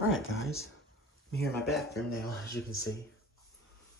Alright guys, I'm here in my bathroom now, as you can see.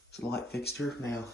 It's a light fixture. Now,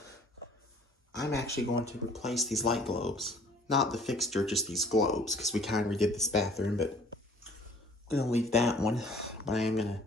I'm actually going to replace these light globes. Not the fixture, just these globes, because we kind of redid this bathroom, but I'm going to leave that one. But I am going to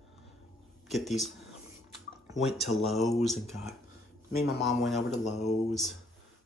get these. Went to Lowe's and got, me and my mom went over to Lowe's,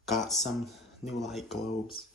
got some new light globes.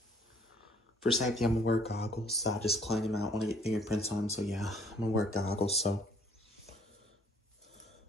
For safety, I'm gonna wear goggles. So I just clean them out. Want to get fingerprints on them. So yeah, I'm gonna wear goggles. So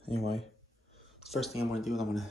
anyway, first thing I'm gonna do is I'm gonna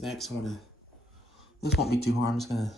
next I'm gonna this won't be too hard. I'm just gonna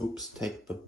oops take the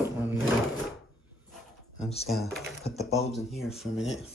um, I'm just gonna put the bulbs in here for a minute.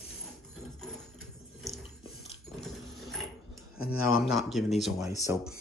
And no, I'm not giving these away, so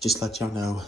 just let y'all know.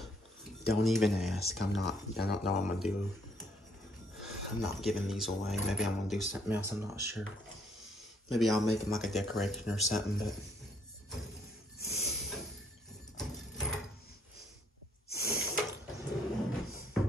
Don't even ask. I'm not, I don't know what I'm gonna do. I'm not giving these away. Maybe I'm gonna do something else, I'm not sure. Maybe I'll make them like a decoration or something, but.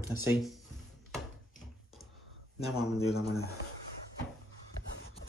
Let's see. Now what I'm gonna do is I'm gonna,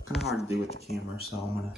kind of hard to do with the camera, so I'm gonna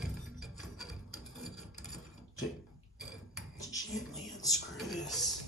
gently unscrew this.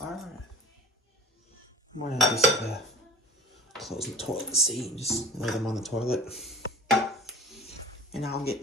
All right. I'm gonna just uh, close the toilet seat just lay them on the toilet. And I'll get,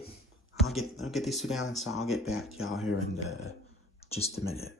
I'll get, I'll get these two down, so I'll get back to y'all here in uh, just a minute.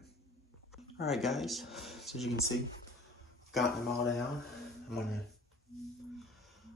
All right, guys. So as you can see, I've gotten them all down. I'm gonna,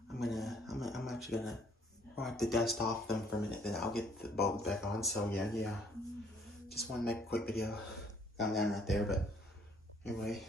I'm gonna, I'm, I'm actually gonna wipe the dust off them for a minute, then I'll get the bulbs back on. So yeah, yeah. Just want to make a quick video. Got them down right there, but anyway,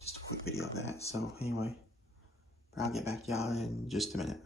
just a quick video of that. So anyway, but I'll get back to y'all in just a minute.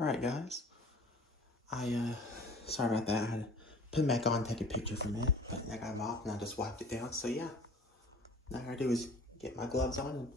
All right, guys. I uh, sorry about that. Put them back on, take a picture from minute, but I got them off and I just wiped it down. So yeah, now I gotta do is get my gloves on and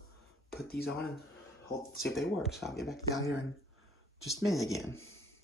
put these on and hope see if they work. So I'll get back down here in just a minute again.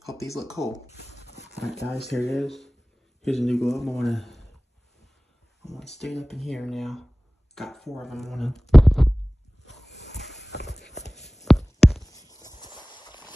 Hope these look cool. All right, guys, here it is. Here's a new glove. I wanna, I wanna stick it up in here now. Got four of them. I wanna.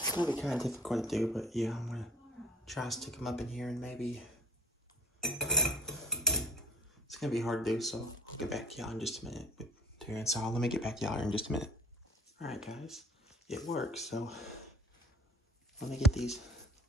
It's gonna be kind of difficult to do, but yeah, I'm gonna try to stick them up in here and maybe it's gonna be hard to do, so I'll get back to y'all in just a minute two So let me get back y'all in just a minute. All right, guys, it works. So let me get these.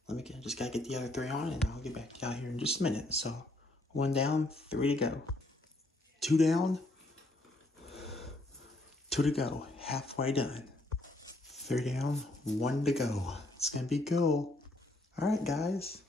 Let me get. Just gotta get the other three on, and I'll get back y'all here in just a minute. So one down, three to go. Two down, two to go. Halfway done. Three down, one to go. It's gonna be cool. All right, guys,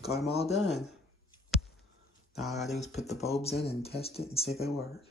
got them all done. All I gotta do is put the bulbs in and test it and see if they work.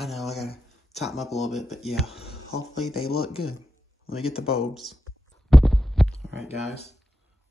I know I gotta top them up a little bit, but yeah, hopefully they look good. Let me get the bulbs. Alright guys,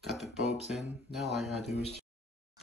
got the bulbs in. Now all I gotta do is...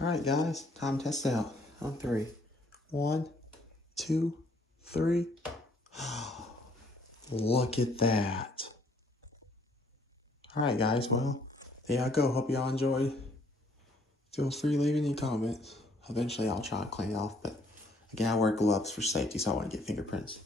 Alright guys, time to test out. On three. One, two, three. Look at that. Alright guys, well, there y'all go. Hope y'all enjoyed. Feel free leave any comments. Eventually I'll try to clean it off, but again, I wear gloves for safety, so I want to get fingerprints.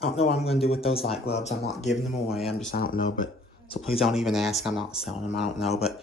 I don't know what I'm going to do with those light gloves. I'm not giving them away. I'm just, I don't know, but, so please don't even ask. I'm not selling them. I don't know, but,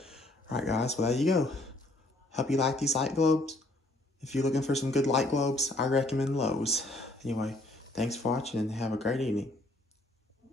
all right, guys, well, there you go. Hope you like these light globes. If you're looking for some good light globes, I recommend Lowe's. Anyway, thanks for watching and have a great evening.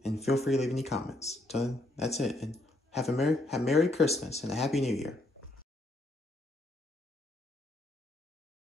And feel free to leave any comments. Till then, that's it. And have a Merry, have Merry Christmas and a Happy New Year.